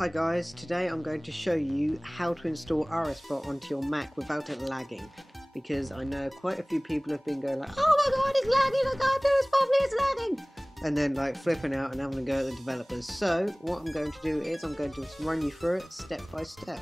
Hi guys, today I'm going to show you how to install RSBot onto your Mac without it lagging because I know quite a few people have been going like oh my god it's lagging, I can't do this properly, it's lagging and then like flipping out and having to go at the developers. So what I'm going to do is I'm going to run you through it step by step.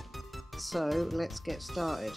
So let's get started.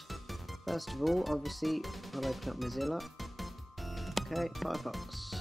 First of all, obviously I'll open up Mozilla. Okay, Firefox.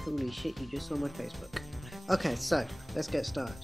Holy shit, you just saw my Facebook. Okay, so let's get started.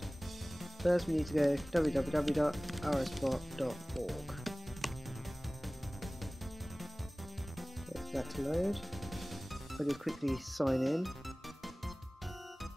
First, we need to go www.rsbot.org. For that to load. I'll just quickly sign in.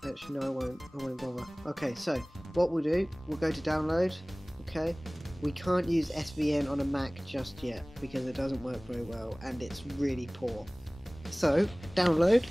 Actually, no, I won't. I won't bother. Okay, so what we'll do, we'll go to download. Okay, we can't use SVN on a Mac just yet because it doesn't work very well and it's really poor. So, download.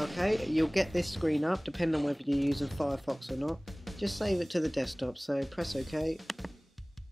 Okay, you'll get this screen up depending on whether you're using Firefox or not. Just save it to the desktop, so press OK.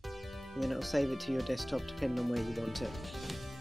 And then it'll save it to your desktop depending on where you want it.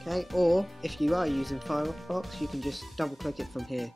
Okay, or if you are using Firefox, you can just double click it from here.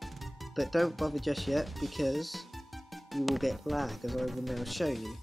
But don't bother just yet because you will get lag as I will now show you.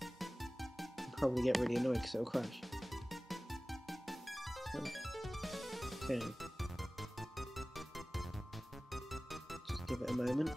You'll probably get really annoyed because it'll crash. Okay. Give it a moment.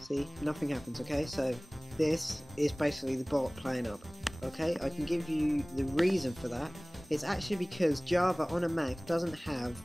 See, nothing happens, okay? So this is basically the bot playing up. Okay, I can give you the reason for that. It's actually because Java on a Mac doesn't have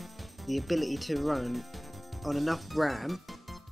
the ability to run on enough RAM.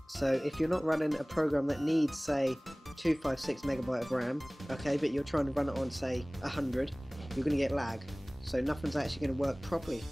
So if you're not running a program that needs, say, 256 megabyte of RAM, okay, but you're trying to run it on, say, 100, you're going to get lag. So nothing's actually going to work properly,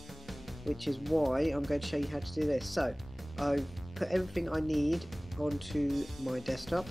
which is why I'm going to show you how to do this. So I've put everything I need onto my desktop.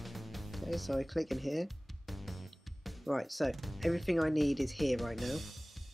Okay, so I click in here. Right, so everything I need is here right now.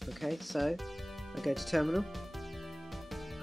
Okay, so I go to terminal.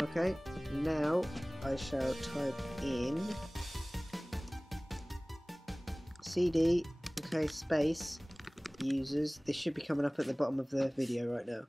Okay, now I shall type in cd, okay, space, users. This should be coming up at the bottom of the video right now.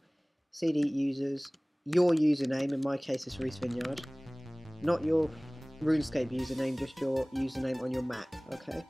CD users, your username, in my case it's Reece Vinyard, not your RuneScape username, just your username on your Mac, okay?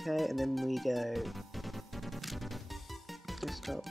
Okay, and then we go desktop.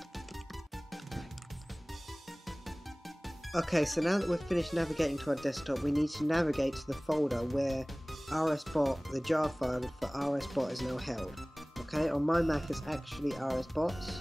Okay, so now that we've finished navigating to our desktop, we need to navigate to the folder where RSBot, the jar file for RSBot is now held. Okay, on my Mac it's actually RSBots,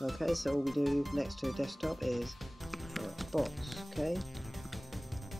Okay, so all we do next to a desktop is uh, bots, okay?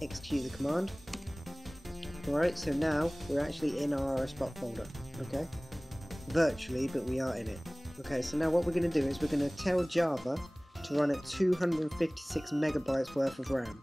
Execute the command. Alright, so now we're actually in our RSBot folder, okay? Virtually, but we are in it. Okay, so now what we're going to do is we're going to tell Java to run at 256 megabytes worth of RAM.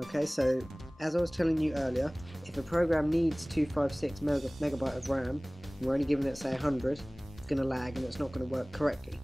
Okay, so as I was telling you earlier, if a program needs 256 megabyte of RAM, we're only giving it say 100, it's going to lag and it's not going to work correctly.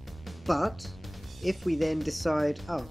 But if we then decide, oh,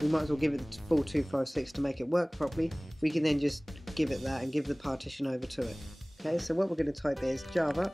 we might as well give it the full 256 to make it work properly, we can then just give it that and give the partition over to it. Okay, so what we're going to type is Java,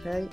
okay,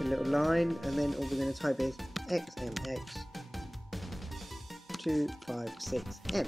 a little line, and then all we're going to type is xmx256m.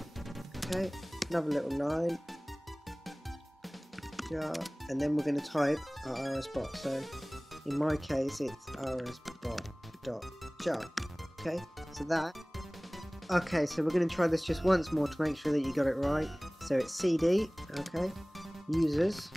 Okay, another little line, and then we're going to type our RSBot. So in my case it's rsbot.jar okay so that. Okay so we're going to try this just once more to make sure that you got it right. So it's cd okay users.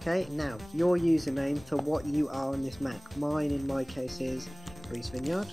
Okay now your username for what you are on this mac. Mine in my case is Reece Vinyard.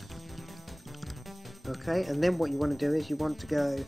Okay and then what you want to do is you want to go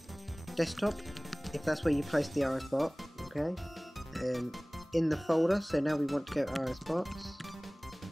desktop if that's where you place the rsbot okay? And in the folder so now we want to go rsbots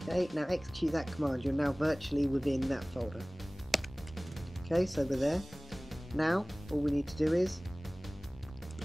Okay, now execute that command. You're now virtually within that folder. Okay, so we're there. Now, all we need to do is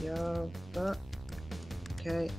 Java, okay,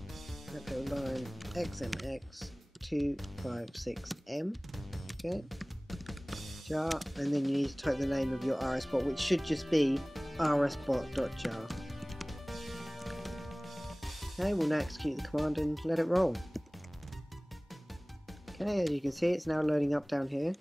that little line xmx256m, okay, jar, and then you need to type the name of your rsbot, which should just be rsbot.jar. Okay, we'll now execute the command and let it roll. Okay, as you can see it's now loading up down here.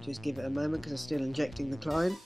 Just give it a moment because I'm still injecting the client.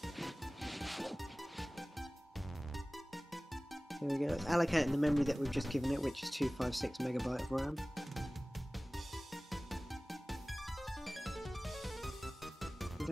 There we go, it's allocating the memory that we've just given it, which is 256 megabyte of RAM.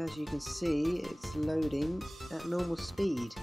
As you can see, it's loading at normal speed.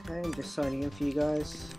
Okay, I'm just signing in for you guys.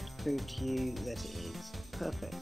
To prove to you that it is perfect.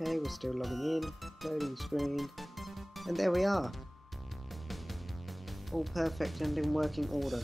Okay, we're still logging in, loading screen, and there we are. All perfect and in working order.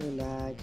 No lag.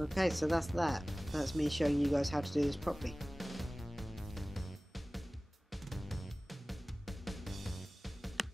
Okay, so that's that. That's me showing you guys how to do this properly.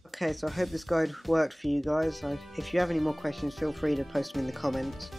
Okay, so I hope this guide worked for you guys. if you have any more questions, feel free to post them in the comments.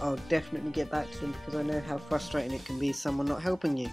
I'll definitely get back to them because I know how frustrating it can be someone not helping you.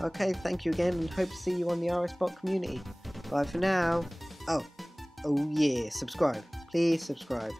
Okay, thank you again and hope to see you on the RSBot community. Bye for now. Oh, oh yeah, subscribe. Please subscribe.